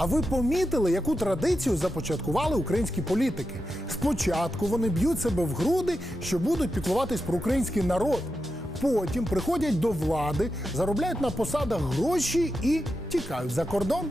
А ви помітили, яку традицію започаткували українські політики? Спочатку вони б'ють себе в груди, що будуть піклуватись про український народ. Потім приходять до влади, заробляють на посадах гроші і тікають за кордон.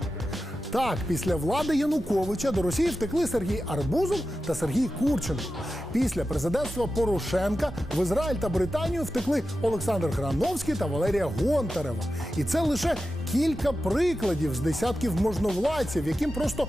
Так, після влади Януковича до Росії втекли Сергій Арбузов та Сергій Курченко. Після президентства Порошенка в Ізраїль та Британію втекли Олександр Грановський та Валерія Гонтарева. І це лише кілька прикладів з десятків можновладців, яким просто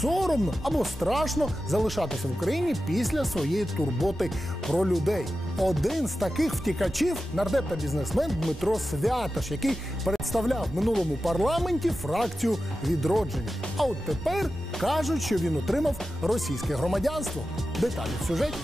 соромно або страшно залишатися в Україні після своєї турботи про людей. Один з таких втікачів нардеп та бізнесмен Дмитро Святаш, який представляв в минулому парламенті фракцію відродження. А от тепер кажуть, що він отримав російське громадянство. Деталі в сюжеті.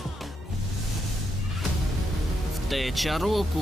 Втеча року.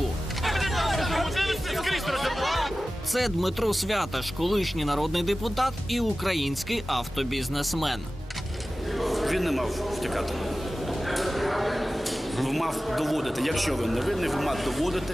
Це Дмитро Святаш, колишній народний депутат і український автобізнесмен. Він не мав втікати. Ви мав доводити. Якщо він не винний, ви мав доводити.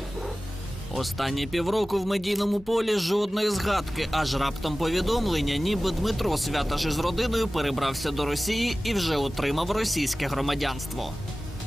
Останні півроку в медійному полі жодної згадки, аж раптом повідомлення, ніби Дмитро Святаш із родиною перебрався до Росії і вже отримав російське громадянство.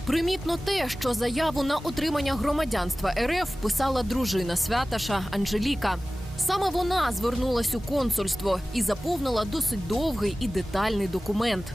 Примітно те, що заяву на отримання громадянства РФ писала дружина Святаша Анжеліка. Саме вона звернулась у консульство і заповнила досить довгий і детальний документ.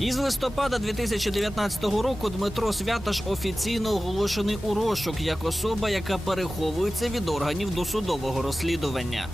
Із листопада 2019 року Дмитро Святаш офіційно оголошений у розшук як особа, яка переховується від органів досудового розслідування.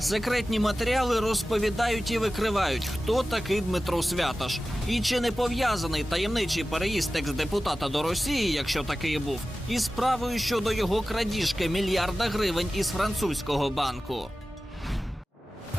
Секретні матеріали розповідають і викривають, хто такий Дмитро Святаш, і чи не пов'язаний таємничий переїзд екс-депутата до Росії, якщо такий був, із справою щодо його крадіжки мільярда гривень із французького банку.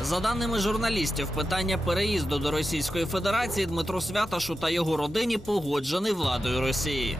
За даними журналістів, питання переїзду до Російської Федерації Дмитро Святашу та його родині погоджений владою Росії.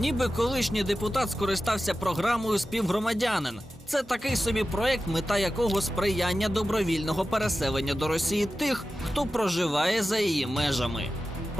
Ніби колишній депутат скористався програмою співгромадянин. Це такий собі проект, мета якого сприяння добровільного переселення до Росії тих, хто проживає за її межами.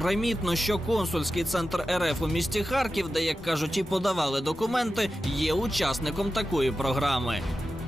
Примітно, що консульський центр РФ у місті Харків, де, як кажуть, і подавали документи, є учасником такої програми.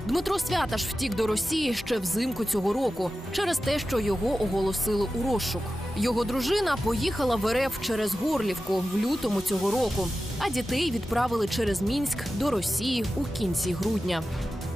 Дмитро Святаш втік до Росії ще взимку цього року через те, що його оголосили у розшук. Його дружина поїхала в РФ через Горлівку в лютому цього року, а дітей відправили через Мінськ до Росії у кінці грудня.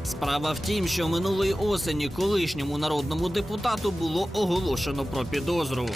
Справа в тім, що минулої осені колишньому народному депутату було оголошено про підозру.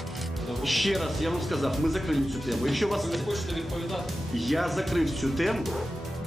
Ще раз я вам сказав, ми закрили цю тему. Якщо вас не хочете відповідати, я закрив цю тему.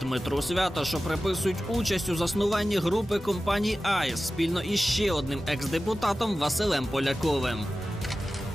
Дмитру Святашу приписують участь у заснуванні групи компаній АЙС спільно із ще одним екс-депутатом Василем Поляковим.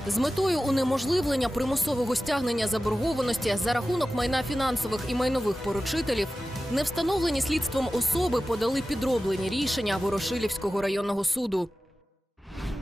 З метою унеможливлення примусового стягнення заборгованості за рахунок майна фінансових і майнових поручителів не встановлені слідством особи подали підроблені рішення Ворошилівського районного суду.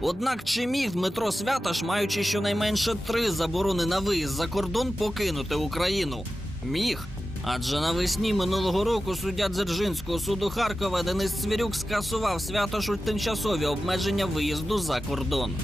Однак чи міг Дмитро Святаш, маючи щонайменше три заборони на виїзд за кордон, покинути Україну? Міг. Адже навесні минулого року суддя Дзержинського суду Харкова Денис Цвірюк скасував Святашу тимчасові обмеження виїзду за кордон.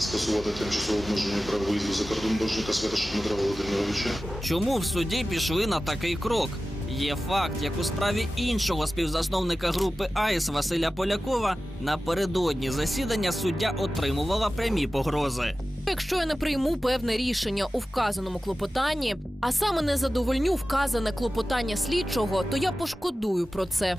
Скасувати тимчасове обмеження права виїзду за кордон боржника Святоша Дмитра Володимировича. Чому в суді пішли на такий крок? Є факт, як у справі іншого співзасновника групи АІС Василя Полякова напередодні засідання суддя отримувала прямі погрози. Якщо я не прийму певне рішення у вказаному клопотанні, а саме не задовольню вказане клопотання слідчого, то я пошкодую про це.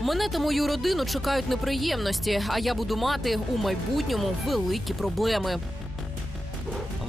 Мене та мою родину чекають неприємності, а я буду мати у майбутньому великі проблеми.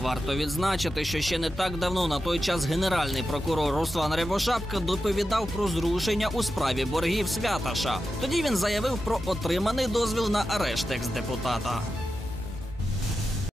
Варто відзначити, що ще не так давно на той час генеральний прокурор Руслан Рябошапка доповідав про зрушення у справі боргів Святаша. Тоді він заявив про отриманий дозвіл на арешт екс-депутата.